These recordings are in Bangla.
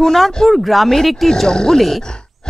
সোনারপুর গ্রামের একটি জঙ্গলে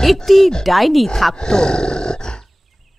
একটি ডাইনি থাকত।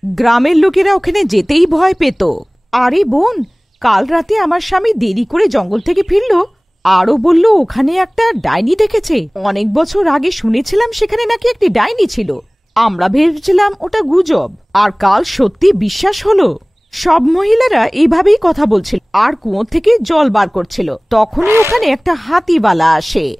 গ্রামের লোকেরা ওখানে যেতেই ভয় পেত। আরে বোন, কাল রাতে আমার স্বামী দেরি করে জঙ্গল থেকে ফিরল। আরও বলল, ওখানে একটা ডাইনি দেখেছে। অনেক বছর আগে শুনেছিলাম সেখানে নাকি একটি ডাইনি ছিল। আমরা ভেবেছিলাম ওটা গুজব। আর কাল সত্যি বিশ্বাস হলো। সব মহিলারা এইভাবেই কথা বলছিল। আর কুয়ো থেকে জল বার করছিল। তখনই ওখানে একটা হাতিওয়ালা আসে।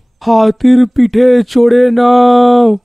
হাতির পিঠে চড়ে নাও।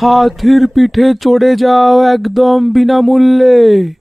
হাতির পিঠে চড়ে যাও একদম বিনামূল্যে।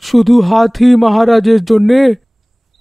শুধু হাতি মহারাজের জন্যে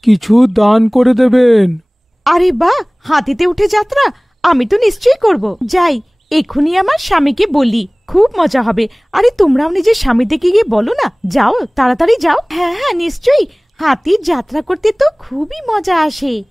কিছু দান করে দেবেন। আরে বাহ, হাতিতে উঠে যাত্রা, আমি তো নিশ্চয়ই করব। যাই এক্ষুনি আমার স্বামীকে বলি খুব মজা হবে। আরে তোমরাও নিজের স্বামীদেরকে গিয়ে বলো না যাও তাড়াতাড়ি যাও। হ্যাঁ হ্যাঁ নিশ্চয়ই। হাতির যাত্রা করতে তো খুবই মজা আসে।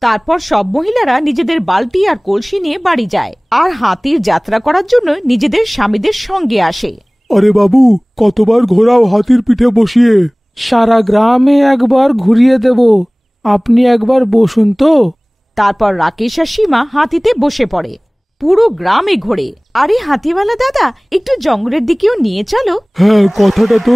তারপর সব মহিলারা নিজেদের বালতি আর কলসি নিয়ে বাড়ি যায় আর হাতির যাত্রা করার জন্য নিজেদের স্বামীদের সঙ্গে আসে। আরে বাবু কতবার ঘোরাও হাতির পিঠে বসিয়ে। সারা গ্রামে একবার ঘুরিয়ে দেব। আপনি একবার বসুন তো। তারপর রাকেশ আর সীমা হাতিতে বসে পড়ে। পুরো গ্রামে ঘোরে। আরে হাতিওয়ালা দাদা একটু জঙ্গলের দিকেও নিয়ে চলো। হ্যাঁ কথাটা তো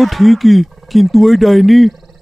ঠিকই কিন্তু ওই ডাইনি?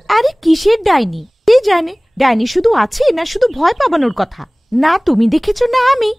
আরে কিসের ডাইনি? কে জানে? ডাইনি শুধু আছে না শুধু ভয় পাবানোর কথা? না তুমি দেখেছ না আমি?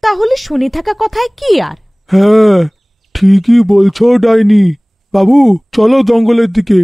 তাহলে শুনে থাকা কথায় কি আর? হ্যাঁ ঠিকই বলছো ডাইনি। বাবু চলো জঙ্গলের দিকে।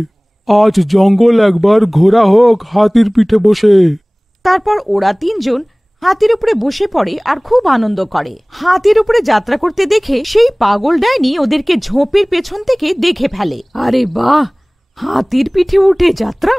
আজ জঙ্গল একবার ঘোরা হোক হাতির পিঠে বসে। তারপর ওরা তিনজন হাতির উপরে বসে পড়ে আর খুব আনন্দ করে। হাতির উপরে যাত্রা করতে দেখে সেই পাগল ডাইনি ওদেরকে ঝোপের পেছন থেকে দেখে ফেলে। আরে বাহ হাতির পিঠে উঠে যাত্রা?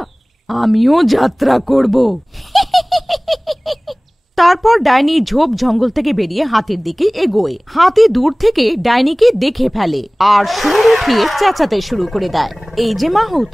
আমিও যাত্রা করব। তারপর ডাইনি ঝোপ জঙ্গল থেকে বেরিয়ে হাতির দিকে এগোয়। হাতি দূর থেকে ডাইনিকে দেখে ফেলে আর সুর উঠিয়ে চেঁচাতে শুরু করে দেয়। এই যে মাহুত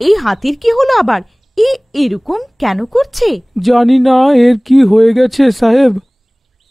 এই হাতির কি হলো আবার? এ এরকম কেন করছে? জানি না এর কি হয়ে গেছে সাহেব।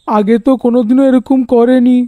আগে তো কোনোদিনও এরকম করেনি।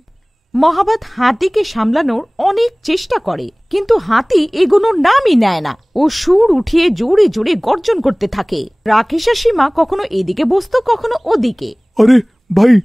মহাবাদ হাতিকে সামলানোর অনেক চেষ্টা করে কিন্তু হাতি এগোনোর নামই নেয় না। ও সুর উঠিয়ে জোরে জোরে গর্জন করতে থাকে। রাকেশ আর সীমা কখনো এদিকে বসতো কখনো ওদিকে। আরে ভাই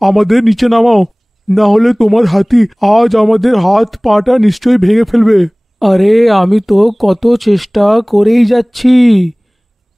আমাদের নিচে নামাও। না হলে তোমার হাতি আজ আমাদের হাত পাটা নিশ্চয়ই ভেঙে ফেলবে। আরে আমি তো কত চেষ্টা করেই যাচ্ছি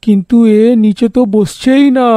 কিন্তু এ নিচে তো বসছেই না।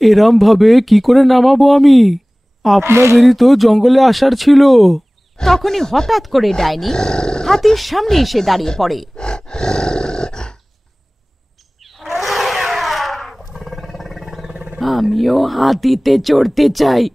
এরম ভাবে কি করে নামাবো আমি? আপনাদেরই তো জঙ্গলে আসার ছিল। তখনই হঠাৎ করে ডাইনি হাতির সামনে এসে দাঁড়িয়ে পড়ে। আমিও হাতিতে চড়তে চাই।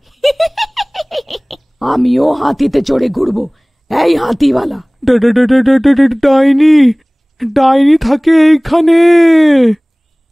আমিও হাতিতে চড়ে ঘুরবো। এই হাতিওয়ালা ডাইনি ডাইনি থাকে এইখানে।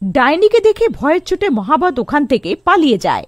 ডাইনিকে দেখে ভয়ের চোটে মহাবত ওখান থেকে পালিয়ে যায়।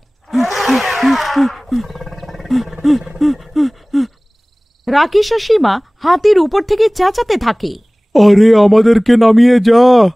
রাকেশ আর সীমা হাতির উপর থেকে চেঁচাতে থাকে। আরে আমাদেরকে নামিয়ে যা।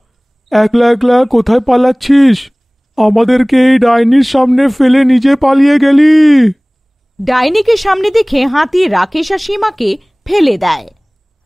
একলা একলা কোথায় পালাচ্ছিস? আমাদেরকে এই ডাইনির সামনে ফেলে নিজে পালিয়ে গেলি। ডাইনিকে সামনে দেখে হাতি রাকেশ আর সীমাকে ফেলে দেয়।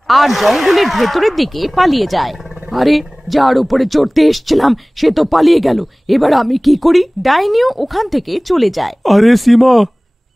আর জঙ্গলের ভেতরের দিকে পালিয়ে যায়। আরে যার উপরে চড়তে এসছিলাম সে তো পালিয়ে গেল। এবার আমি কি করি? ডাইনিও ওখান থেকে চলে যায়। আরে সীমা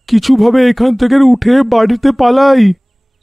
কিছুভাবে এখান থেকে উঠে বাড়িতে পালাই।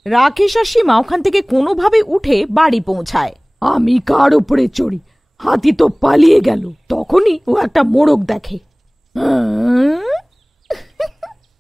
রাকেশ আর সীমা ওখান থেকে কোনোভাবে উঠে বাড়ি পৌঁছায়। আমি কার উপরে চড়ি? হাতি তো পালিয়ে গেল তখনই ও একটা মোড়ক দেখে।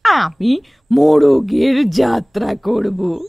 আমি মোড়কের যাত্রা করব।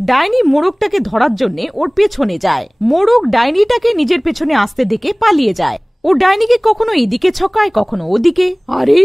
ডাইনি মোরগটাকে ধরার জন্য ওর পেছনে যায়। মোরগ ডাইনিটাকে নিজের পেছনে আসতে দেখে পালিয়ে যায়। ও ডাইনিকে কখনো এদিকে ছকায় কখনো ওদিকে। আরে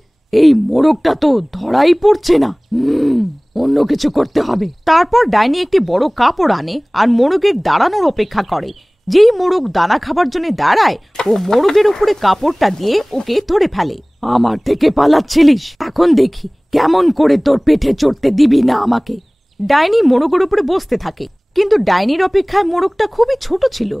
এই মোরগটা তো ধরাই পড়ছে না। হুম অন্য কিছু করতে হবে। তারপর ডাইনি একটি বড় কাপড় আনে আর মোরগের দাঁড়ানোর অপেক্ষা করে। যেই মোরগ দানা খাবার জন্য দাঁড়ায় ও মোরগের উপরে কাপড়টা দিয়ে ওকে ধরে ফেলে। আমার থেকে পালাচ্ছিলিস? এখন দেখি কেমন করে তোর পেটে চড়তে দিবি না আমাকে। ডাইনি মোড়কের উপরে বসতে থাকে। কিন্তু ডাইনির অপেক্ষায় মোড়কটা খুবই ছোট ছিল।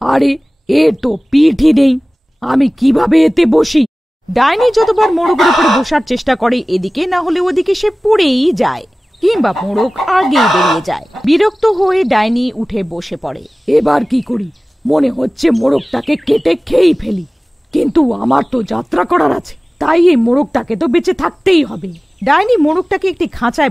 আরে এ তো পিঠই নেই। আমি কীভাবে এতে বসি? ডাইনি যতবার মোড়কের উপরে বসার চেষ্টা করে এদিকে না হলে ওদিকে সে পড়েই যায় কিংবা মোড়ক আগেই বেরিয়ে যায়। বিরক্ত হয়ে ডাইনি উঠে বসে পড়ে। এবার কি করি? মনে হচ্ছে মোড়কটাকে কেটে খেয়েই ফেলি। কিন্তু আমার তো যাত্রা করার আছে তাই এই মোড়কটাকে তো বেঁচে থাকতেই হবে। ডাইনি মোড়কটাকে একটি খাঁচায়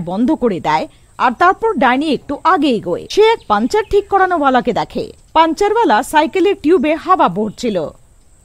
বন্ধ করে দেয় আর তারপর ডাইনি একটু আগে এগোয় সে এক পাঞ্চার ঠিক করানোওয়ালাকে দেখে। পাঞ্চারওয়ালা সাইকেলের টিউবে হাওয়া ভরছিল।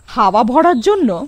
হাওয়া ভরার জন্য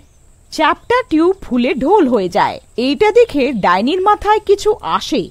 চ্যাপটা টিউব ফুলে ঢোল হয়ে যায়। এইটা দেখে ডাইনির মাথায় কিছু আসে।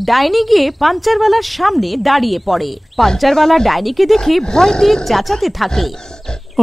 ডাইনি গিয়ে পাঞ্চারওয়ালার সামনে দাঁড়িয়ে পড়ে। পাঞ্চারওয়ালা ডাইনিকে দেখে ভয় দিয়ে চেঁচাতে থাকে।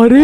আরে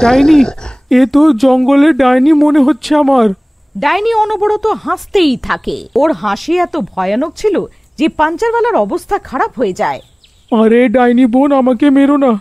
ডাইনি এ তো জঙ্গলে ডাইনি মনে হচ্ছে আমার। ডাইনি অনবরত হাসতেই থাকে। ওর হাসি এত ভয়ানক ছিল যে পাঞ্চারওয়ালার অবস্থা খারাপ হয়ে যায়। আরে ডাইনি বোন আমাকে মেরো না।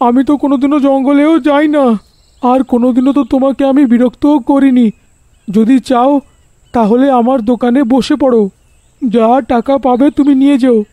আমি তো কোনোদিনও জঙ্গলেও যাই না। আর কোনোদিনও তো তোমাকে আমি বিরক্তও করিনি। যদি চাও তাহলে আমার দোকানে বসে পড়ো। যা টাকা পাবে তুমি নিয়ে যেও।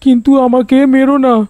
কিন্তু আমাকে মেরো না।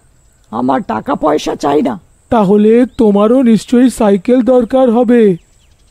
আমার টাকা পয়সা চাই না। তাহলে তোমারও নিশ্চয়ই সাইকেল দরকার হবে।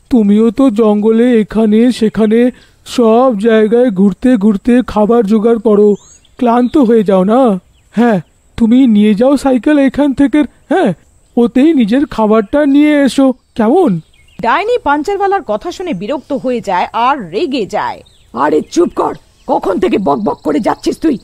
তুমিও তো জঙ্গলে এখানে সেখানে সব জায়গায় ঘুরতে ঘুরতে খাবার জোগাড় করো। ক্লান্ত হয়ে যাও না? হ্যাঁ তুমি নিয়ে যাও সাইকেল এখান থেকে। হ্যাঁ ওতেই নিজের খাবারটা নিয়ে এসো। কেমন? ডাইনি পাঞ্চারওয়ালার কথা শুনে বিরক্ত হয়ে যায় আর রেগে যায়। আরে চুপ কর কখন থেকে বকবক করে যাচ্ছিস তুই?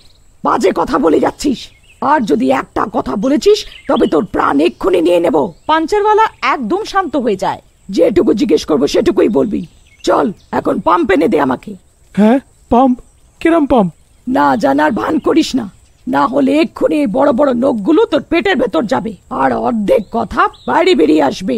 বাজে কথা বলে যাচ্ছিস। আর যদি একটা কথা বলেছিস তবে তোর প্রাণ এক্ষুনি নিয়ে নেব। পাঞ্চারওয়ালা একদম শান্ত হয়ে যায়। যেটুকু জিজ্ঞেস করব সেটুকুই বলবি। চল এখন পাম্প এনে দে আমাকে। হ্যাঁ পাম্প কিরম পাম্প না জানার ভান করিস না। না হলে এক্ষুনি এই বড় বড় নখগুলো তোর পেটের ভেতর যাবে আর অর্ধেক কথা বাইরে বেরিয়ে আসবে।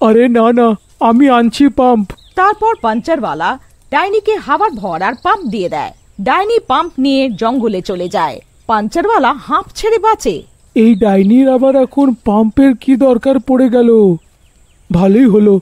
আরে না না আমি আনছি পাম্প তারপর পাঞ্চারওয়ালা ডাইনিকে হাওয়ার ভরার পাম্প দিয়ে দেয়। ডাইনি পাম্প নিয়ে জঙ্গলে চলে যায়। পাঞ্চারওয়ালা হাঁপ ছেড়ে বাঁচে। এই ডাইনির আবার এখন পাম্পের কি দরকার পড়ে গেল? ভালোই হলো।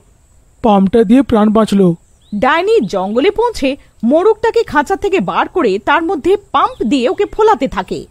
পাম্পটা দিয়ে প্রাণ বাঁচলো। ডাইনি জঙ্গলে পৌঁছে মোরগটাকে খাঁচা থেকে বার করে তার মধ্যে পাম্প দিয়ে ওকে ফোলাতে থাকে।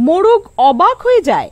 মোরগ অবাক হয়ে যায়।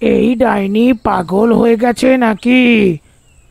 এই ডাইনি পাগল হয়ে গেছে নাকি?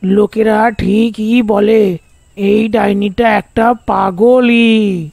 লোকেরা ঠিকই বলে এই ডাইনিটা একটা পাগলই।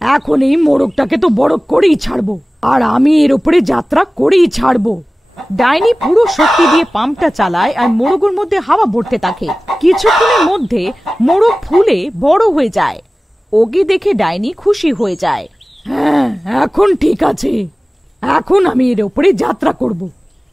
এখন এই মোরগটাকে তো বড় করেই ছাড়বো আর আমি এর উপরে যাত্রা করেই ছাড়বো। ডাইনি পুরো শক্তি দিয়ে পাম্পটা চালায় আর মোরগের মধ্যে হাওয়া ভরতে থাকে। কিছুক্ষণের মধ্যে মোরগ ফুলে বড় হয়ে যায়। ওকে দেখে ডাইনি খুশি হয়ে যায়। হ্যাঁ এখন ঠিক আছে। এখন আমি এর উপরে যাত্রা করব।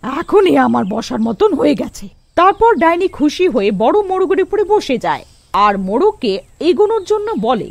এখনই আমার বসার মতন হয়ে গেছে। তারপর ডাইনি খুশি হয়ে বড় মোরগের উপরে বসে যায় আর মোরগকে এগোনোর জন্য বলে,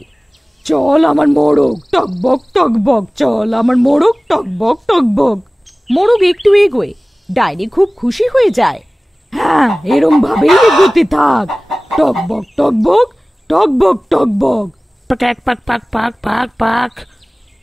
চল আমার মোরগ, টকবক টকবক, চল আমার মোরগ, টকবক টকবক। মোরগ একটু এগোয়। ডাইনি খুব খুশি হয়ে যায়। হ্যাঁ এরম ভাবেই এগোতে থাক। টক বক টক বক পাক পাক পাক পাক পাক পাক।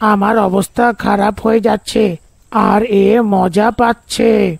আমার অবস্থা খারাপ হয়ে যাচ্ছে আর এ মজা পাচ্ছে।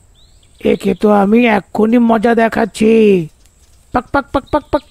একে তো আমি এক্ষুনি মজা দেখাচ্ছি। পাক পাক পাক পাক পাক।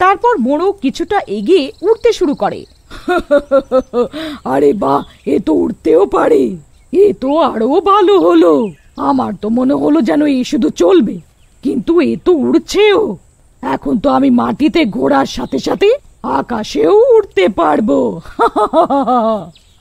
তারপর মোরগ কিছুটা এগিয়ে উঠতে শুরু করে। আরে বাহ এ তো উঠতেও পারে। এ তো আরও ভালো হলো। আমার তো মনে হলো যেন এই শুধু চলবে কিন্তু এ তো উড়ছেও এখন তো আমি মাটিতে ঘোড়ার সাথে সাথে আকাশেও উঠতে পারব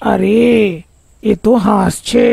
আরে এ তো হাসছে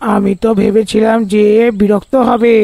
আমি তো ভেবেছিলাম যে বিরক্ত হবে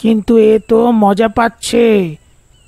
কিন্তু এ তো মজা পাচ্ছে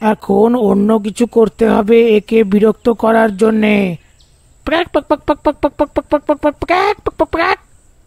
এখন অন্য কিছু করতে হবে একে বিরক্ত করার জন্যে প্যাক পাক পাক পাক পাক পাক পাক পাক পাক পাক পাক পাক পাক।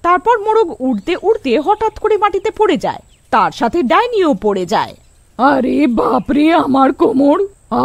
তারপর মোরগ উড়তে উড়তে হঠাৎ করে মাটিতে পড়ে যায়। তার সাথে ডাইনিও পড়ে যায়। আরে বাপরে আমার কোমর। আ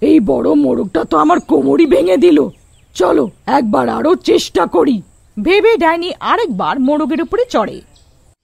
এই বড় মোরগটা তো আমার কোমরই ভেঙে দিল। চলো একবার আরও চেষ্টা করি। ভেবে ডাইনি আরেকবার মোরগের উপরে চড়ে।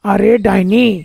আরে ডাইনি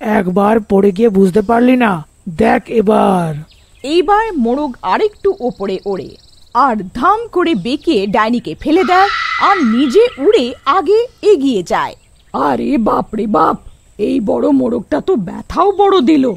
একবার পড়ে গিয়ে বুঝতে পারলি না। দেখ এবার। এইবার মোরগ আরেকটু ওপরে ওড়ে। আর ধাম করে বেঁকে ডাইনিকে ফেলে দেয়। আর নিজে উড়ে আগে এগিয়ে যায়। আরে বাপরে বাপ এই বড় মোরগটা তো ব্যথাও বড় দিল।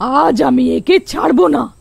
আজ আমি একে ছাড়বো না।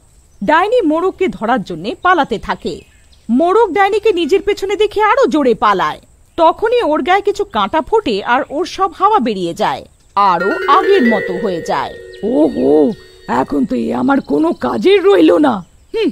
ডাইনি মোরগকে ধরার জন্য পালাতে থাকে। মোরগ ডাইনিকে নিজের পেছনে দেখে আরও জোরে পালায়। তখনই ওর গায়ে কিছু কাঁটা ফোটে আর ওর সব হাওয়া বেরিয়ে যায় আরও আগের মতো হয়ে যায়। ওহো এখন তো এ আমার কোনো কাজের রইল না। হুম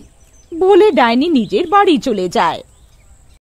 বলে ডাইনি নিজের বাড়ি চলে যায়।